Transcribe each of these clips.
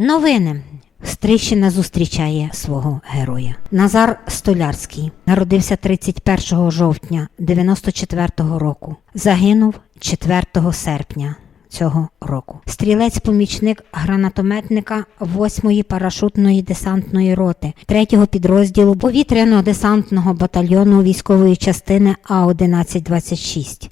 Новини. Стрищина зустрічає свого героя. Назар Столярський народився 31 жовтня 94-го року. Загинув 4 серпня цього року. Стрілець-помічник гранатометника 8-ї парашутної десантної роти 3-го підрозділу повітряно-десантного батальйону військової частини А1126,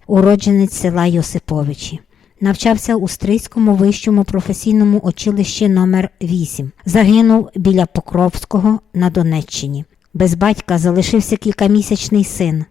уродженець села Йосиповичі. Навчався у Стрийському вищому професійному училищі номер 8 Загинув біля Покровського на Донеччині. Без батька залишився кількамісячний син.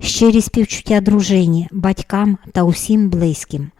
Щирі співчуття дружині, батькам та усім близьким.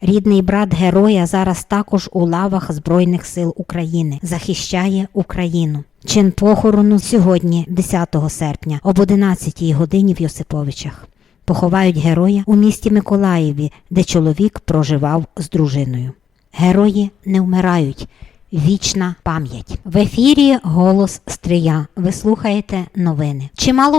Рідний брат героя зараз також у лавах Збройних сил України захищає Україну. Чин похорону сьогодні, 10 серпня, об 11 годині в Йосиповичах. Поховають героя у місті Миколаєві, де чоловік проживав з дружиною. Герої не вмирають. Вічна пам'ять в ефірі Голос Стрия. Ви слухаєте новини. Чимало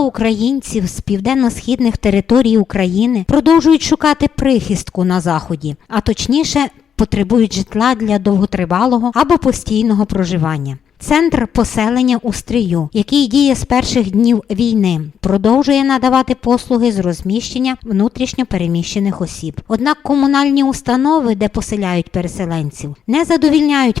українців з південно-східних територій України продовжують шукати прихистку на заході, а точніше потребують житла для довготривалого або постійного проживання. Центр поселення у Стрию, який діє з перших днів війни, продовжує надавати послуги з розміщення внутрішньо переміщених осіб. Однак комунальні установи, де поселяють переселенців, не задовільняють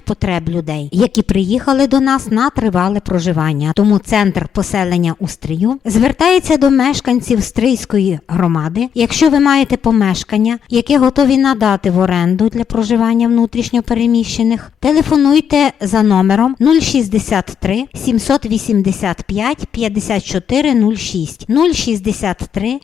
потреб людей, які приїхали до нас на тривале проживання. Тому центр поселення у Стрию звертається до мешканців Стрийської громади. Якщо ви маєте помешкання, яке готові надати в оренду для проживання внутрішньо переміщених, телефонуйте за номером 063 785 5406 063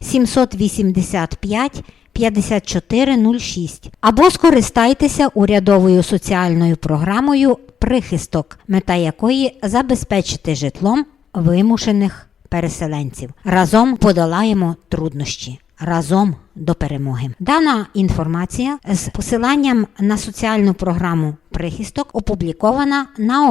785 5406 або скористайтеся урядовою соціальною програмою Прихисток, мета якої забезпечити житлом вимушених переселенців. Разом подолаємо труднощі. Разом до перемоги. Дана інформація з посиланням на соціальну програму Прихисток опублікована на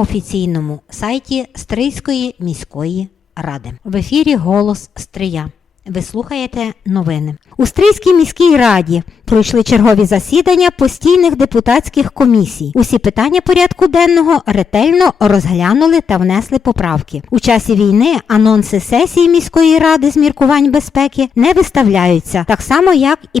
офіційному сайті Стрийської міської ради. В ефірі Голос Стрия. Ви слухаєте новини. У Стрийській міській раді пройшли чергові засідання постійних депутатських комісій. Усі питання порядку денного ретельно розглянули та внесли поправки. У часі війни анонси сесії міської ради з міркувань безпеки не виставляються, так само як і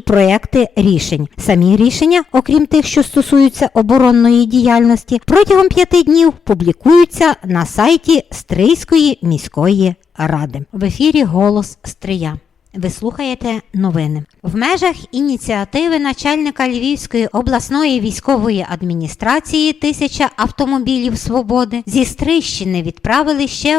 проекти рішень. Самі рішення, окрім тих, що стосуються оборонної діяльності, протягом п'яти днів публікуються на сайті Стрийської міської ради. В ефірі Голос Стрия. Ви слухаєте новини в межах ініціативи начальника Львівської обласної військової адміністрації Тисяча автомобілів свободи зі Стрищини відправили ще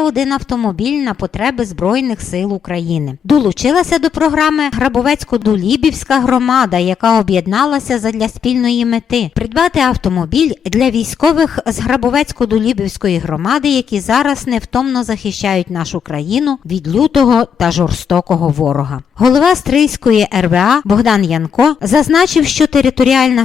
один автомобіль на потреби Збройних сил України. Долучилася до програми Грабовецько-Дулібівська громада, яка об'єдналася задля спільної мети придбати автомобіль для військових з Грабовецько-Дулібівської громади, які зараз невтомно захищають нашу країну від лютого та жорстокого ворога. Голова Стрийської РВА Богдан Янко зазначив, що територіальна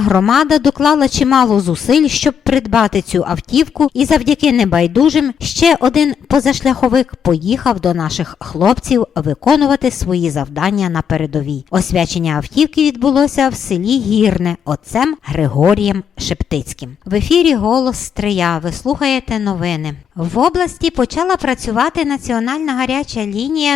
громада доклала чимало зусиль, щоб придбати цю автівку, і завдяки небайдужим ще один позашляховик поїхав до наших хлопців виконувати свої завдання на передовій. Освячення автівки відбулося в селі Гірне отцем Григорієм Шептицьким. В ефірі Голос Стрия. Ви слухаєте новини. В області почала працювати національна гаряча лінія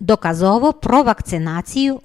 доказово про вакцинацію,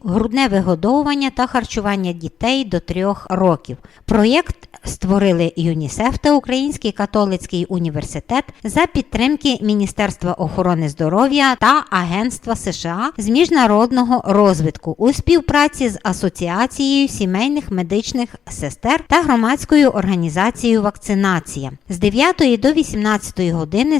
грудне вигодовування та харчування дітей до трьох років. Проєкт створили ЮНІСЕФ та Український католицький університет за підтримки Міністерства охорони здоров'я та Агентства США з міжнародного розвитку у співпраці з Асоціацією сімейних медичних сестер та громадською організацією Вакцинація з 9 до 18 години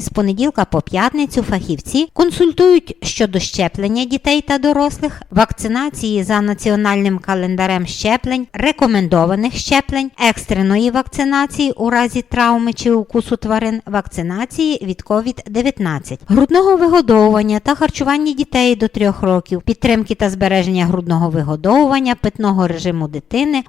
з понеділка по п'ятницю фахівці консультують щодо щеплення дітей та дорослих, вакцинації за національним календарем щеплень, рекомендованих щеплень, екстреної вакцинації у разі травми чи укусу тварин, вакцинації від COVID-19, грудного вигодовування та харчування дітей до 3 років, підтримки та збереження грудного вигодовування, питного режиму дитини,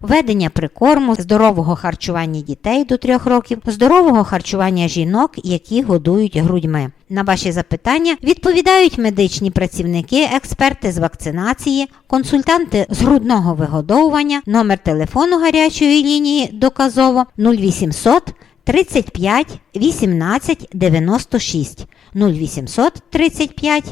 введення прикорму, здорового харчування дітей до 3 років, здорового харчування жінок, які годують грудьми. На ваші запитання відповідають медичні працівники, експерти з вакцинації, консультанти з грудного вигодовування, номер телефону гарячої лінії доказово. 0800 35 18 96. 0800 35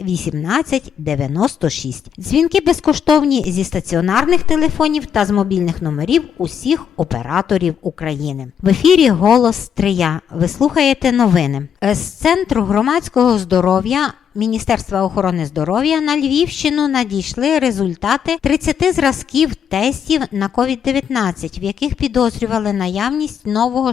18 96. Дзвінки безкоштовні зі стаціонарних телефонів та з мобільних номерів усіх операторів України. В ефірі Голос Стрия. Ви слухаєте новини. З центру громадського здоров'я Міністерства охорони здоров'я на Львівщину надійшли результати 30 зразків тестів на COVID-19, в яких підозрювали наявність нового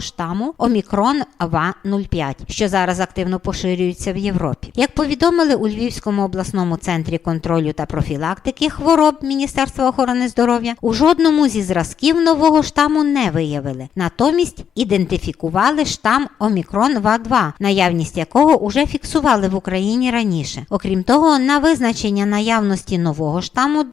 штаму Омікрон ВА-05, що зараз активно поширюється в Європі. Як повідомили у Львівському обласному центрі контролю та профілактики хвороб Міністерства охорони здоров'я, у жодному зі зразків нового штаму не виявили. Натомість ідентифікували штам Омікрон ВА-2, наявність якого уже фіксували в Україні раніше. Окрім того, на визначення наявності нового штаму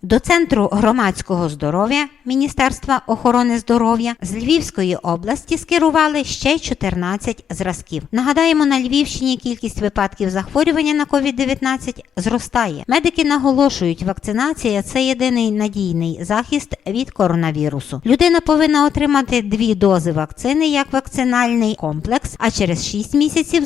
до Центру громадського здоров'я Міністерства охорони здоров'я з Львівської області скерували ще 14 зразків. Нагадаємо, на Львівщині кількість випадків захворювання на COVID-19 зростає. Медики наголошують, вакцинація це єдиний надійний захист від коронавірусу. Людина повинна отримати дві дози вакцини як вакцинальний комплекс, а через 6 місяців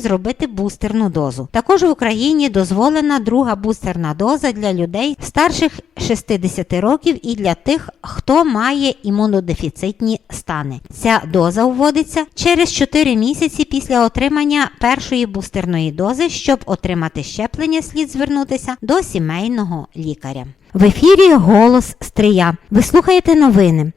зробити бустерну дозу. Також в Україні дозволена друга бустерна доза для людей старших 60 років і для тих, хто має імунодефіцитні стани. Ця доза вводиться через 4 місяці після отримання першої бустерної дози. Щоб отримати щеплення, слід звернутися до сімейного лікаря. В ефірі Голос Стрия. Ви слухаєте новини.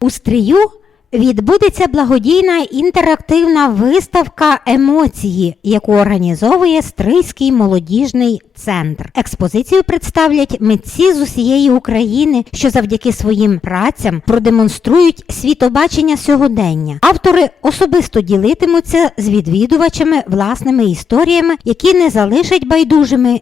У Стрию Відбудеться благодійна інтерактивна виставка емоції, яку організовує Стрийський молодіжний центр. Експозицію представлять митці з усієї України, що завдяки своїм працям продемонструють світобачення сьогодення. Автори особисто ділитимуться з відвідувачами власними історіями, які не залишать байдужими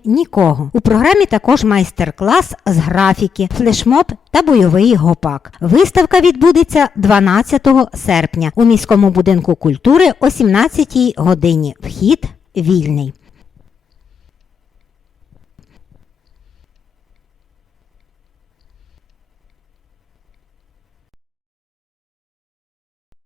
нікого. У програмі також майстер-клас з графіки, флешмоб та бойовий гопак. Виставка відбудеться 12 серпня у міському будинку культури о 17 годині. Вхід вільний.